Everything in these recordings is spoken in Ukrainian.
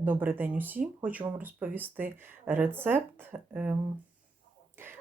Добрий день усім! Хочу вам розповісти рецепт ем,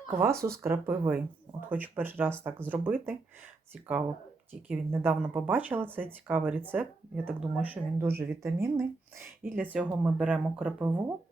квасу з крапиви. От хочу перший раз так зробити. Цікаво, тільки він недавно побачила цей цікавий рецепт. Я так думаю, що він дуже вітамінний. І для цього ми беремо крапиву.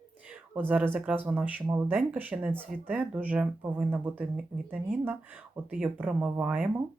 От зараз якраз вона ще молоденька, ще не цвіте, дуже повинна бути вітамінна. От її промиваємо,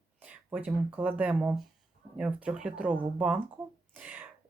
потім кладемо е, в трьохлітрову банку.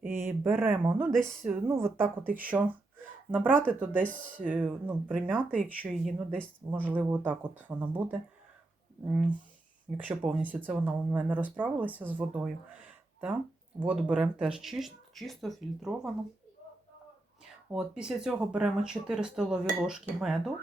І беремо, ну, десь, ну, от так от, якщо набрати, то десь е, ну, примяти, якщо її, ну, десь, можливо, отак от вона буде. Якщо повністю це вона у мене розправилася з водою. Та? Воду беремо теж чис- чисто, фільтровану. От, після цього беремо 4 столові ложки меду,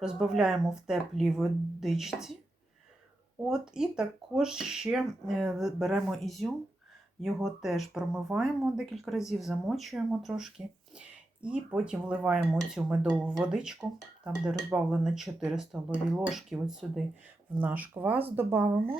розбавляємо в теплій водичці. От, і також ще е, беремо ізюм, його теж промиваємо декілька разів, замочуємо трошки. І потім вливаємо цю медову водичку, там, де розбавлено 4 столові ложки, от сюди в наш квас додамо.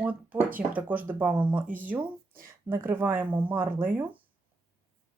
От потім також додамо ізюм, накриваємо марлею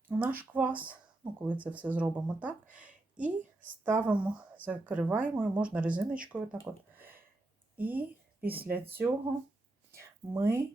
наш квас, ну, коли це все зробимо так. І ставимо, закриваємо, можна резиночкою так от. І після цього ми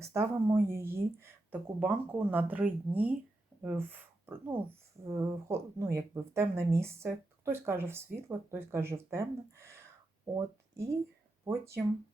ставимо її в таку банку на 3 дні в, ну, в, ну, якби в темне місце. Хтось каже в світло, хтось каже в темне. От, і потім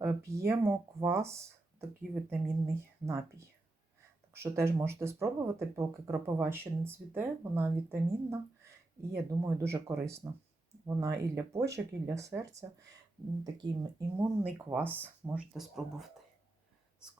е, п'ємо квас, такий вітамінний напій. Так що теж можете спробувати, поки кропива ще не цвіте, вона вітамінна і, я думаю, дуже корисна. Вона і для почок, і для серця. Такий імунний квас можете спробувати. З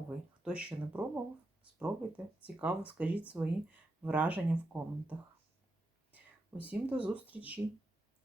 ви. Хто ще не пробував, спробуйте. Цікаво, скажіть свої враження в коментах. Усім до зустрічі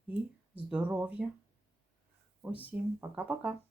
і здоров'я. Усім пока-пока.